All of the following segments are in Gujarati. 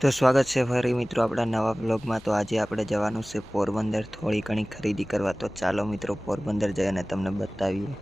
તો સ્વાગત છે ફરી મિત્રો આપણા નવા બ્લોગમાં તો આજે આપણે જવાનું છે પોરબંદર. થોડી ઘણી ખરીદી કરવા. તો ચાલો મિત્રો પોરબંદર જઈને તમને બતાવીએ.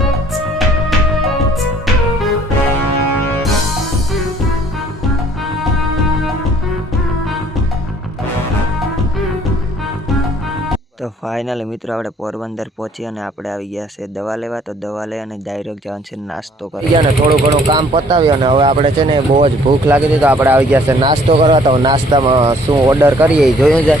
તો ફાઇનલી મિત્રો આપણે પોરબંદર પહોંચી અને આપણે આવી ગયા છે દવા લેવા. તો દવા લઈ અને ડાયરેક્ટ જવાનું છે નાસ્તો કરવા. ગયા થોડું ઘણું કામ પતાવ્યું અને હવે આપણે છે ને બહુ જ ભૂખ લાગી હતી તો આપણે આવી ગયા છે નાસ્તો કરવા. તો નાસ્તામાં શું ઓર્ડર કરીએ એ જોયું જાય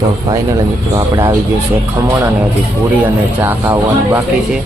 તો ફાઇનલી મિત્રો આપણે આવી ગયું છે ખમણ અને હજી પૂરી અને ચા ખાવાનું બાકી છે.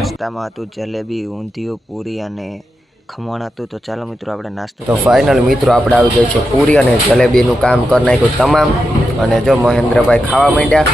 નાસ્તામાં હતું જલેબી ઊંધિયું પૂરી અને ખમણ હતું. તો ચાલો મિત્રો આપણે નાસ્તો તો ફાઇનલ મિત્રો આપણે આવી ગઈ છે પૂરી અને જલેબીનું કામ કરી નાખ્યું તમામ. અને જો મહેન્દ્રભાઈ ખાવા માંડ્યા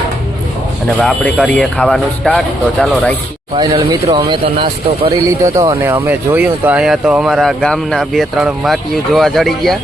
અને હવે આપણે કરીએ ખાવાનું સ્ટાર્ટ તો ચાલો રાખીએ. ફાઇનલ મિત્રો અમે તો નાસ્તો કરી લીધો હતો અને અમે જોયું તો અહીંયા તો અમારા ગામના બે ત્રણ માટીઓ જોવા જડી ગયા.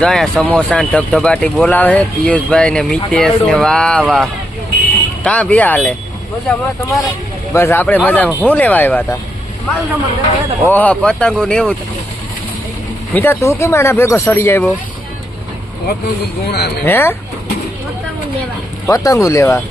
જો અહીંયા સમોસા ને ધબધબાટી બોલાવે પિયુષભાઈ ને મિતેશ ને વાહ વાહ. કાં બી હાલે? બસ આપણે મજામાં. શું લેવા આવ્યા હતા? ઓહો પતંગો ને એવું. મીઠા તું કેમ આના ભેગો સડી આવ્યો? પતંગ ગોણા ને. હે? પતંગો લેવા.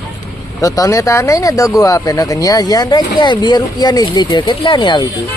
તો તને તાર નહીં ને દગો આપે ને ન્યા જ્યાં રહી ત્યાં બે રૂપિયાની જ લીધી કેટલાની આવી હતી?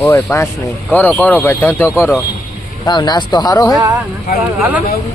ઓય પાંચની કરો કરો ભાઈ ધંધો કરો. હા નાસ્તો સારો હે.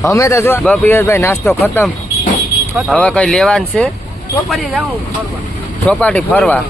અમે તો જો બપિયસભાઈ નાસ્તો ખતમ. હવે કઈ લેવાનું છે? ચોપાટી ફરવા.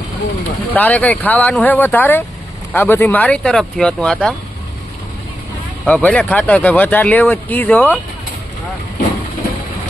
તારે કઈ ખાવાનું હે વધારે? આ બધી મારી તરફથી હતું આતા હવે ભલે ખાતા હોય, કઈ વધારે લેવો કીજો હો.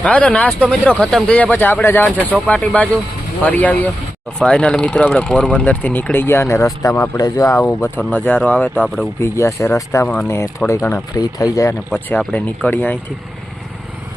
હા તો નાસ્તો મિત્રો ખતમ થઈ જાય પછી આપણે જવાનું છે ચોપાટી બાજુ. ફરી આવીએ. ફાઇનલ મિત્રો આપણે પોરબંદરથી નીકળી ગયા અને રસ્તામાં આપણે જો આવો બધો નજારો આવે તો આપણે ઊભી ગયા છે રસ્તામાં અને થોડી ઘણા ફ્રી થઈ જાય અને પછી આપણે નીકળીએ અહીંથી.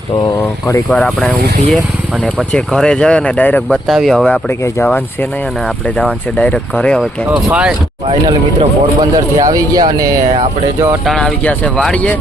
તો ઘડીક વાર આપણે ઊભીએ અને પછી ઘરે જઈએ અને ડાયરેક્ટ બતાવીએ, હવે આપણે ક્યાંય જવાનું છે નહીં અને આપણે જવાનું છે ડાયરેક્ટ ઘરે, હવે ક્યાંય. ફાઇનલ મિત્રો પોરબંદરથી આવી ગયા અને આપણે જો અટાણ આવી ગયા છે વાડીએ.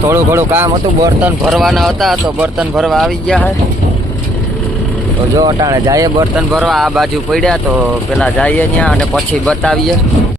થોડું ઘણું કામ હતું, બર્તન ભરવાના હતા તો બર્તન ભરવા આવી ગયા છે તો જો અટાણે જઈએ, બર્તન ભરવા આ બાજુ પડ્યા તો પેલા જઈએ ત્યાં અને પછી બતાવીએ.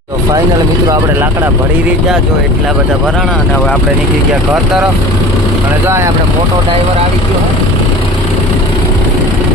તો ફાઇનલ મિત્રો આપણે લાકડા ભરી રહ્યા જો એટલા બધા ભરાણા અને હવે આપણે નીકળી ગયા ઘર તરફ.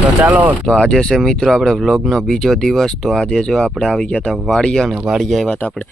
તો ચાલો, તો આજે છે મિત્રો આપણે વ્લોગનો બીજો દિવસ, તો આજે જો આપણે આવી ગયા હતા વાડીએ અને વાડીએ આવ્યા હતા આપણે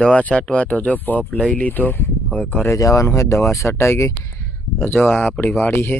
દવા છાંટવા, તો જો પપ લઈ લીધો. હવે ઘરે જવાનું છે દવા છટાઈ ગઈ. તો જો આ આપણી વાડી છે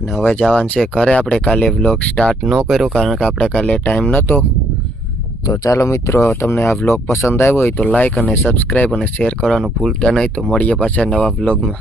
અને હવે જવાનું છે ઘરે. આપણે કાલે વ્લોગ સ્ટાર્ટ ન કર્યો, કારણ કે આપણે કાલે ટાઈમ નહોતો તો ચાલો મિત્રો તમને આ વ્લોગ પસંદ આવ્યો હોય તો લાઇક અને સબસ્ક્રાઈબ અને શેર કરવાનું ભૂલતા નહીં. તો મળીએ પાછા નવા વ્લોગમાં